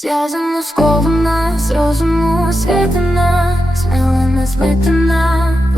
Зв'язано скована, з розуму освітлена, смела не злитана,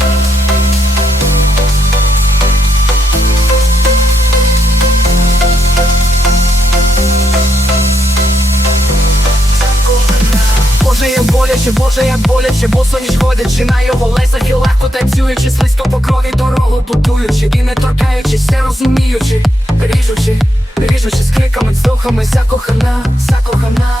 Боже, як боляче, Боже, як боляче, босоніж ходячи на його лесах і легко танцюючи, слизько по крові дорогу будуючи, і не торкаючись, все розуміючи, ріжучи, ріжучи з криками, вздохами, закохана, закохана,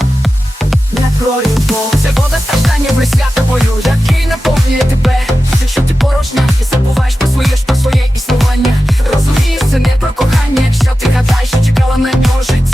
не про любов. Це вода страждання близька тобою, який наповнює тебе, якщо ти порожня і забуваєш про своє про своє існування. Розумієш, це не про кохання, якщо ти гадаєш, що чекала на нього життя,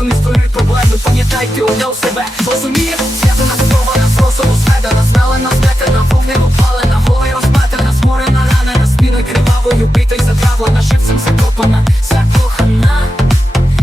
просто не створюють проблеми Пам'ятайте, удав себе, розумієш? Зв'язана скована, зросову зведена Змелена, зметена, вогнем опалена Голий розметена, зморена, ранена Спіною кривавою, бита й затравлена Живцем закопана, закохана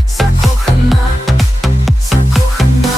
Закохана, закохана.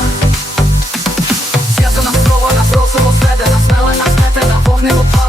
Зв'язана скована, зросову зведена Змелена, зметена, вогнем опалена